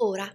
Ora,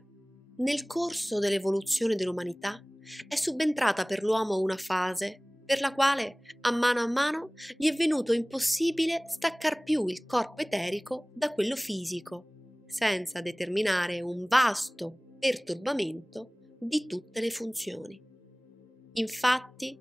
nel corso dell'evoluzione dell'umanità, è subentrata per l'uomo una fase per la quale a mano a mano gli è venuto impossibile staccar più il corpo eterico da quello fisico, senza determinare un vasto perturbamento di tutte le funzioni. Infatti,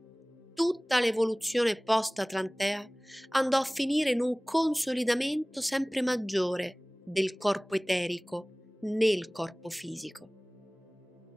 tutta l'evoluzione post-atlantea andò a finire in un consolidamento sempre maggiore del corpo eterico nel corpo fisico.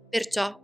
Perciò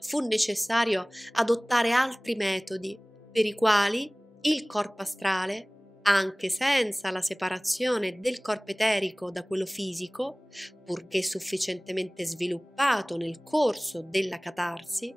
fu necessario adottare altri metodi per i quali il corpo astrale, anche senza la separazione del corpo eterico da quello fisico, purché sufficientemente sviluppato nel corso della catarsi,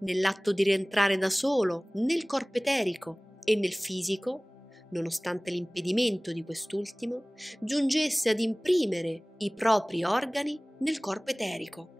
nell'atto di rientrare da solo nel corpo eterico e nel fisico, nonostante l'impedimento di quest'ultimo, giungesse ad imprimere i propri organi nel corpo eterico.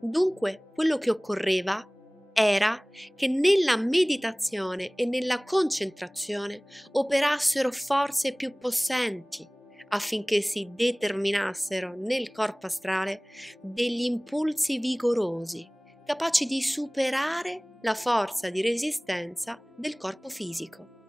Dunque, quello che occorreva era che nella meditazione e nella concentrazione operassero forze più possenti affinché si determinassero nel corpo astrale degli impulsi vigorosi, capaci di superare la forza di resistenza del corpo fisico.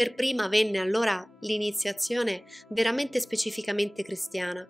Per prima venne allora l'iniziazione veramente specificamente cristiana,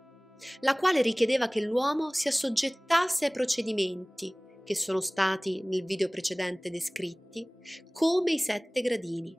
la quale richiedeva che l'uomo si assoggettasse ai procedimenti che sono stati nel video precedente descritti come i sette gradini.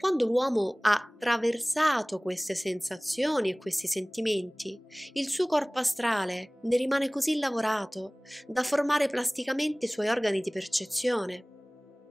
Quando l'uomo ha attraversato queste sensazioni e questi sentimenti, il suo corpo astrale ne rimane così lavorato da formare plasticamente i suoi organi di percezione.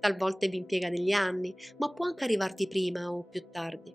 Talvolta vi impiega degli anni, ma può anche arrivarti prima o più tardi.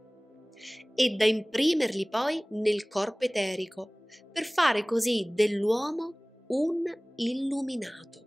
E da imprimerli poi nel corpo eterico, per fare così dell'uomo un illuminato.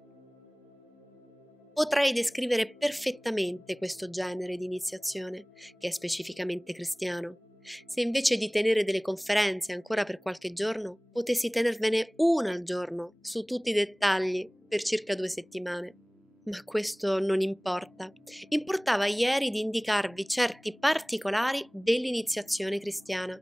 Potrei descrivere perfettamente questo genere di iniziazione, che è specificamente cristiano, se invece di tenere delle conferenze ancora per qualche giorno, potessi tenervene una al giorno su tutti i dettagli per circa due settimane. Ma questo non importa. Importava ieri di indicarvi certi particolari dell'iniziazione cristiana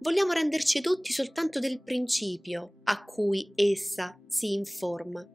vogliamo renderci edotti soltanto del principio a cui essa si informa.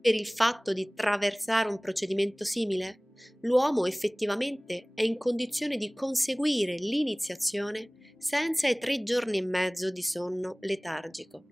Per il fatto di traversare un procedimento simile, l'uomo effettivamente è in condizione di conseguire l'iniziazione senza i tre giorni e mezzo di sonno letargico,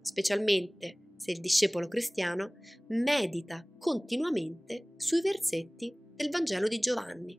specialmente se il discepolo cristiano medita continuamente sui versetti del Vangelo di Giovanni.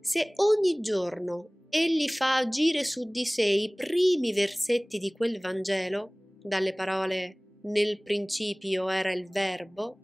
Se ogni giorno egli fa agire su di sé i primi versetti di quel Vangelo, dalle parole nel principio era il Verbo,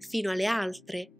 fino alle altre,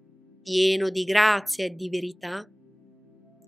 pieno di grazia e di verità,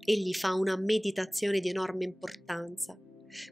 egli fa una meditazione di enorme importanza.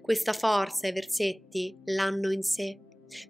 Questa forza i versetti l'hanno in sé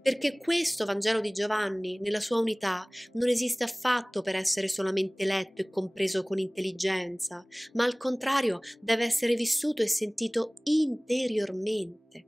perché questo Vangelo di Giovanni, nella sua unità, non esiste affatto per essere solamente letto e compreso con intelligenza, ma al contrario deve essere vissuto e sentito interiormente.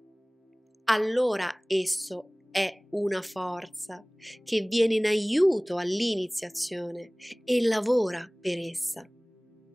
Allora esso è una forza che viene in aiuto all'iniziazione e lavora per essa.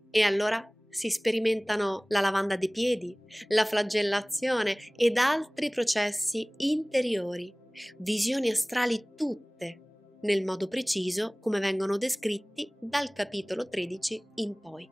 E allora si sperimentano la lavanda dei piedi, la flagellazione ed altri processi interiori visioni astrali tutte, nel modo preciso come vengono descritti dal capitolo 13 in poi.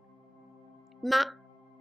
Ma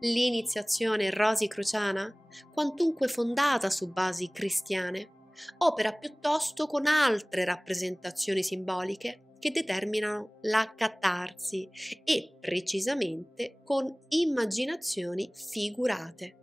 l'iniziazione rosicruciana, quantunque fondata su basi cristiane, opera piuttosto con altre rappresentazioni simboliche che determinano la catarsi e precisamente con immaginazioni figurate.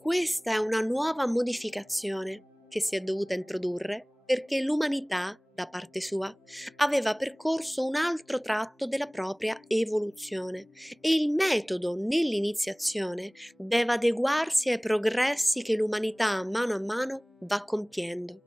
Questa è una nuova modificazione che si è dovuta introdurre perché l'umanità, da parte sua, aveva percorso un altro tratto della propria evoluzione e il metodo nell'iniziazione deve adeguarsi ai progressi che l'umanità mano a mano va compiendo.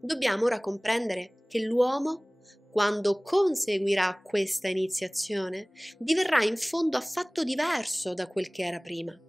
Dobbiamo ora comprendere che l'uomo, quando conseguirà questa iniziazione, diverrà in fondo affatto diverso da quel che era prima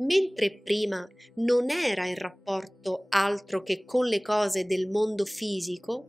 mentre prima non era in rapporto altro che con le cose del mondo fisico,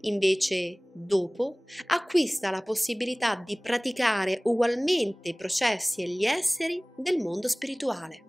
invece dopo acquista la possibilità di praticare ugualmente i processi e gli esseri del mondo spirituale.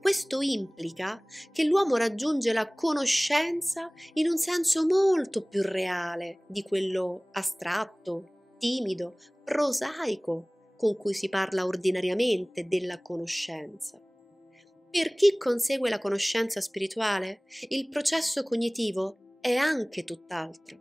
Questo implica che l'uomo raggiunge la conoscenza in un senso molto più reale di quello astratto, timido, prosaico con cui si parla ordinariamente della conoscenza. Per chi consegue la conoscenza spirituale, il processo cognitivo è anche tutt'altro.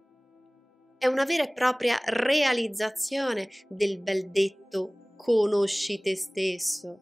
È una vera e propria realizzazione del bel detto conosci te stesso.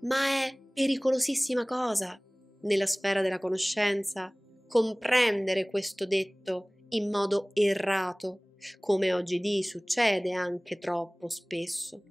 Ma è pericolosissima cosa nella sfera della conoscenza comprendere questo detto in modo errato, come oggi di succede anche troppo spesso.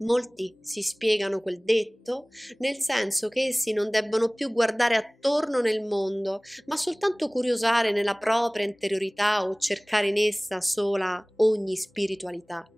Molti si spiegano quel detto nel senso che essi non debbono più guardare attorno nel mondo, ma soltanto curiosare nella propria interiorità o cercare in essa sola ogni spiritualità.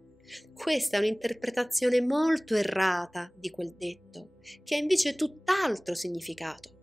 Questa è un'interpretazione molto errata di quel detto, che ha invece tutt'altro significato.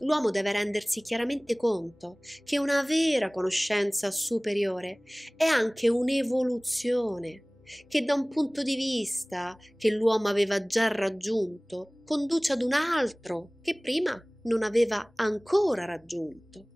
L'uomo deve rendersi chiaramente conto che una vera conoscenza superiore è anche un'evoluzione che da un punto di vista che l'uomo aveva già raggiunto conduce ad un altro che prima non aveva ancora raggiunto.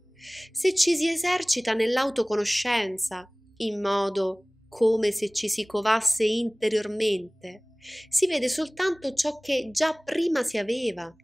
Se ci si esercita nell'autoconoscenza in modo come se ci si covasse interiormente, si vede soltanto ciò che già prima si aveva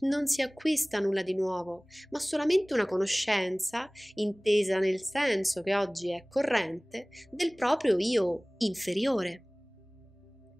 non si acquista nulla di nuovo, ma solamente una conoscenza, intesa nel senso che oggi è corrente, del proprio io inferiore.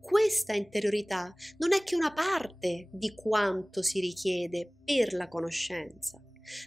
Questa interiorità non è che una parte di quanto si richiede per la conoscenza.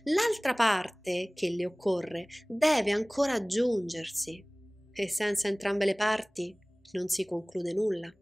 L'altra parte che le occorre deve ancora aggiungersi e senza entrambe le parti non si conclude nulla.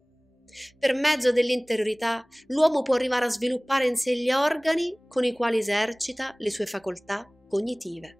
Per mezzo dell'interiorità l'uomo può arrivare a sviluppare in sé gli organi con i quali esercita le sue facoltà cognitive.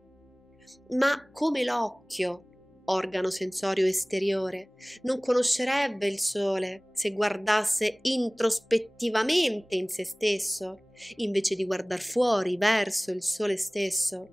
Ma come l'occhio, organo sensorio esteriore, non conoscerebbe il sole se guardasse introspettivamente in se stesso, invece di guardare fuori verso il sole stesso.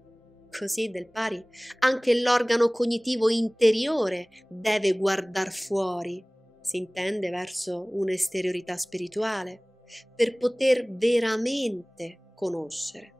Così del pari, anche l'organo cognitivo interiore deve guardare fuori si intende verso un'esteriorità spirituale, per poter veramente conoscere.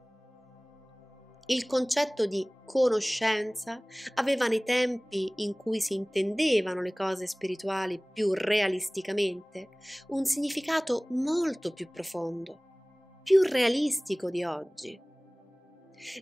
Il concetto di conoscenza aveva nei tempi in cui si intendevano le cose spirituali più realisticamente un significato molto più profondo, più realistico di oggi.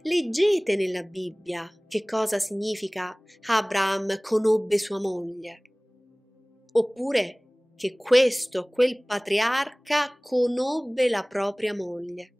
Leggete nella Bibbia che cosa significa Abraham conobbe sua moglie oppure che questo quel patriarca conobbe la propria moglie.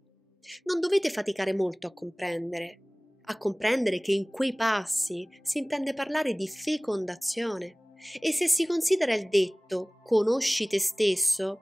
Non dovete faticare molto a comprendere, a comprendere che in quei passi si intende parlare di fecondazione e se si considera il detto conosci te stesso,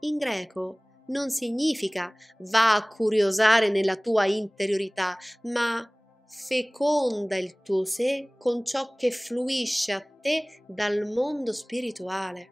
in greco non significa va a curiosare nella tua interiorità, ma feconda il tuo sé con ciò che fluisce a te dal mondo spirituale.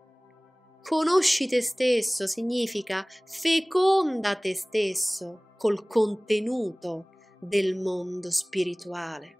Conosci te stesso significa feconda te stesso col contenuto del mondo spirituale.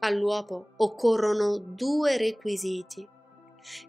All'uomo occorrono due requisiti.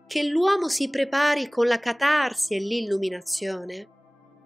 Che l'uomo si prepari con la catarsi e l'illuminazione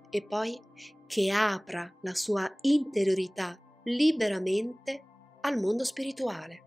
e poi che apra la sua interiorità liberamente al mondo spirituale.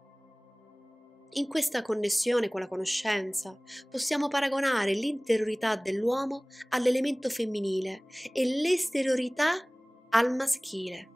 In questa connessione con la conoscenza possiamo paragonare l'interiorità dell'uomo all'elemento femminile e l'esteriorità al maschile.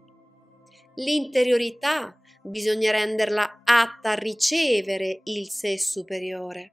L'interiorità bisogna renderla atta a ricevere il sé superiore.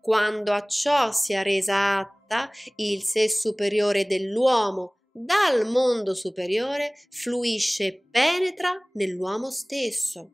Quando a ciò sia resa atta, il sé superiore dell'uomo dal mondo superiore fluisce e penetra nell'uomo stesso.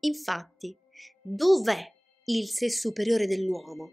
Infatti, dov'è il sé superiore dell'uomo?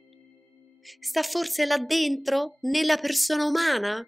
Sta forse là dentro, nella persona umana?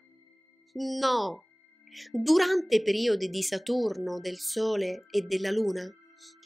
No. Durante i periodi di Saturno, del Sole e della Luna,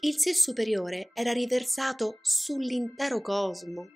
il sé superiore era riversato sull'intero cosmo.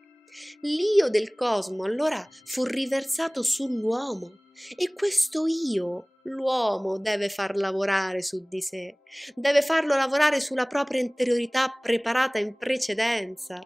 L'io del cosmo allora fu riversato sull'uomo e questo io l'uomo deve far lavorare su di sé, deve farlo lavorare sulla propria interiorità preparata in precedenza.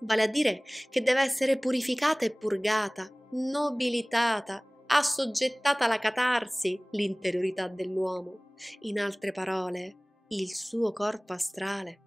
Vale a dire che deve essere purificata e purgata, nobilitata, assoggettata alla catarsi l'interiorità dell'uomo, in altre parole, il suo corpo astrale.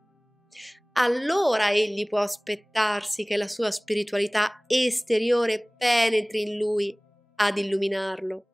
Allora egli può aspettarsi che la sua spiritualità esteriore penetri in lui ad illuminarlo.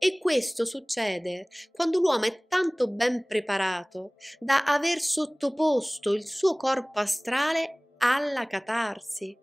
E questo succede quando l'uomo è tanto ben preparato da aver sottoposto il suo corpo astrale alla catarsi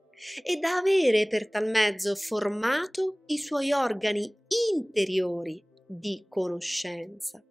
e da avere per tal mezzo formato i suoi organi interiori di conoscenza.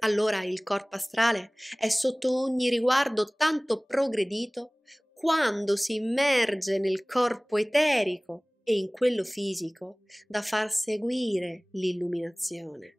Allora il corpo astrale è sotto ogni riguardo tanto progredito quando si immerge nel corpo eterico e in quello fisico da far seguire l'illuminazione,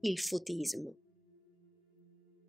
il fotismo.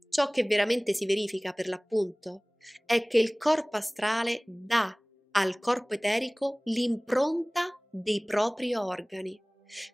Ciò che veramente si verifica per l'appunto è che il corpo astrale dà al corpo eterico l'impronta dei propri organi,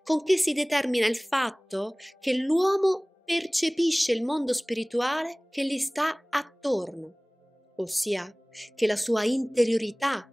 con che si determina il fatto che l'uomo percepisce il mondo spirituale che gli sta attorno, ossia che la sua interiorità,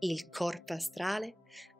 il corpo astrale,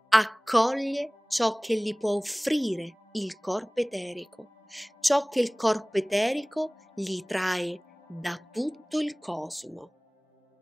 accoglie ciò che gli può offrire il corpo eterico, ciò che il corpo eterico gli trae da tutto il cosmo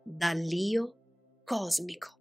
dall'io cosmico.